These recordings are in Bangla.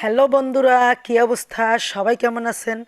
হ্যালো বন্ধুরা, কী অবস্থা? সবাই কেমন আছেন?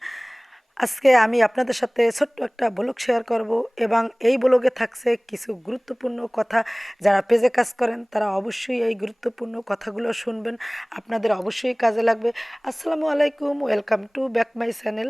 আজকে আমি আপনাদের সাথে ছোট্ট একটা ব্লগ শেয়ার করব এবং এই ব্লগে থাকছে কিছু গুরুত্বপূর্ণ কথা। যারা পেজে কাজ করেন, তারা অবশ্যই এই গুরুত্বপূর্ণ কথাগুলো শুনবেন। আপনাদের অবশ্যই কাজে লাগবে। আসসালামু আলাইকুম, welcome to back my channel.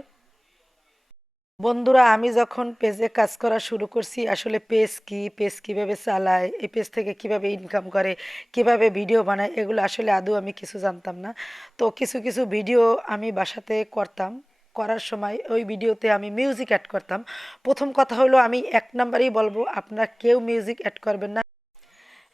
বন্ধুরা, আমি যখন পেজে কাজ করা শুরু করছি, আসলে পেজ কি পেজ কীভাবে চালায়, এই পেজ থেকে কীভাবে ইনকাম করে, কীভাবে ভিডিও বানায়, এগুলো আসলে আদৌ আমি কিছু জানতাম না। তো কিছু কিছু ভিডিও আমি বাসাতে করতাম। করার সময় ওই ভিডিওতে আমি মিউজিক অ্যাড করতাম। প্রথম কথা হলো আমি এক নাম্বারেই বলব, আপনারা কেউ মিউজিক অ্যাড করবেন না।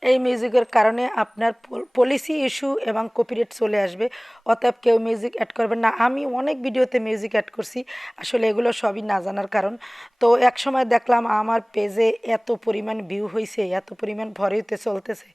এই মিউজিকের কারণে আপনার পলিসি ইস্যু এবং কপিরাইট চলে আসবে। অতএব কেউ মিউজিক অ্যাড করবেন না। আমি অনেক ভিডিওতে মিউজিক অ্যাড করছি। আসলে এগুলো সবই না জানার কারণ। তো এক সময় দেখলাম আমার পেজে এত পরিমাণ ভিউ হয়েছে এত পরিমাণ ভরে ভরেতে চলতেছে।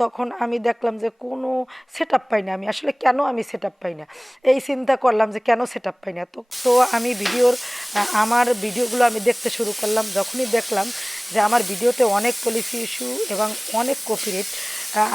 তখন আমি দেখলাম যে কোনো সেট আপ পাই না আমি। আসলে কেন আমি সেট আপ পাই না? এই চিন্তা করলাম যে কেন সেট আপ পাই না? তো তো আমি ভিডিওর আমার ভিডিওগুলো আমি দেখতে শুরু করলাম, যখনই দেখলাম যে আমার ভিডিওতে অনেক পলিসি ইস্যু এবং অনেক কপিরেট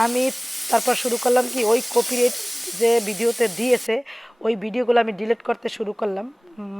আমি তারপর শুরু করলাম কি, ওই কপিরেট যে ভিডিওতে দিয়েছে, ওই ভিডিওগুলো আমি ডিলিট করতে শুরু করলাম।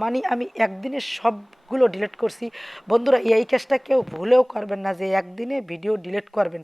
মানে আমি একদিনে সবগুলো ডিলিট করছি। বন্ধুরা, এই কাজটা কেউ ভুলেও করবেন না যে একদিনে ভিডিও ডিলিট করবেন।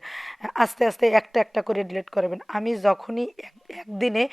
আস্তে আস্তে একটা একটা করে ডিলিট করবেন। আমি যখনই একদিনে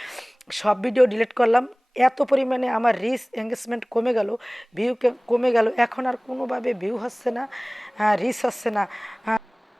সব ভিডিও ডিলিট করলাম এত পরিমাণে আমার রিস এঙ্গেজমেন্ট কমে গেল ভিউ কমে গেল, এখন আর কোনোভাবে ভিউ হচ্ছে না রিস হচ্ছে না।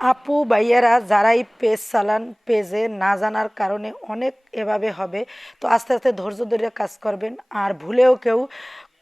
আপু বাইয়ারা যারাই পেজ চালান পেজে না জানার কারণে অনেক এভাবে হবে, তো আস্তে আস্তে ধৈর্য ধরে কাজ করবেন, আর ভুলেও কেউ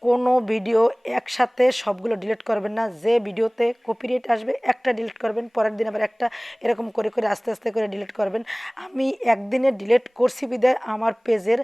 কোনো ভিডিও একসাথে সবগুলো ডিলিট করবেন না। যে ভিডিওতে কপিরাইট আসবে, একটা ডিলিট করবেন, পরের দিন আবার একটা এরকম করে করে, আস্তে আস্তে করে ডিলিট করবেন। আমি একদিনে ডিলিট করছি বিদায় আমার পেজের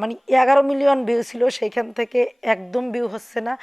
মানে এগারো মিলিয়ন ভিউ ছিল, সেইখান থেকে একদম ভিউ হচ্ছে না।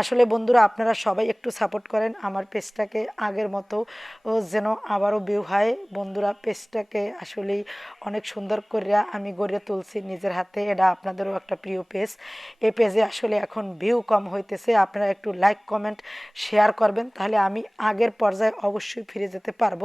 আসলে বন্ধুরা, আপনারা সবাই একটু সাপোর্ট করেন। আমার পেজটাকে আগের মতো যেন আবারও ভিউ হয়। বন্ধুরা পেজটাকে আসলেই অনেক সুন্দর করিয়া আমি গড়ে তুলছি নিজের হাতে। এটা আপনাদেরও একটা প্রিয় পেজ এই পেজে আসলে এখন ভিউ কম হইতেছে। আপনারা একটু লাইক কমেন্ট শেয়ার করবেন। তাহলে আমি আগের পর্যায়ে অবশ্যই ফিরে যেতে পারব।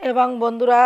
এবং বন্ধুরা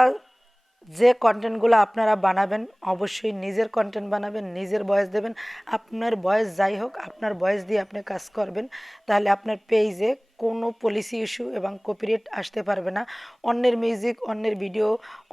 যে কন্টেন্টগুলো আপনারা বানাবেন, অবশ্যই নিজের কন্টেন্ট বানাবেন, নিজের বয়স দেবেন। আপনার বয়স যাই হোক, আপনার বয়স দিয়ে আপনি কাজ করবেন। তাহলে আপনার পেজে কোনো পলিসি ইস্যু এবং কপিরেট আসতে পারবে না। অন্যের মিউজিক অন্যের ভিডিও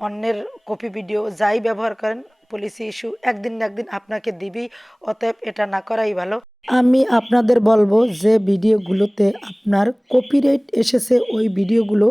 অন্যের কপি ভিডিও যাই ব্যবহার করেন পলিসি ইস্যু একদিন না একদিন আপনাকে দিবি, অতএব এটা না করাই ভালো। আমি আপনাদের বলব যে ভিডিওগুলোতে আপনার কপিরাইট এসেছে, ওই ভিডিওগুলো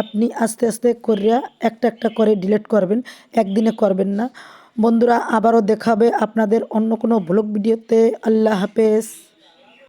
আপনি আস্তে আস্তে করিয়া একটা একটা করে ডিলিট করবেন, একদিনে করবেন না। বন্ধুরা, আবারও দেখাবে আপনাদের অন্য কোনো ব্লগ ভিডিওতে। আল্লাহ হাফেজ।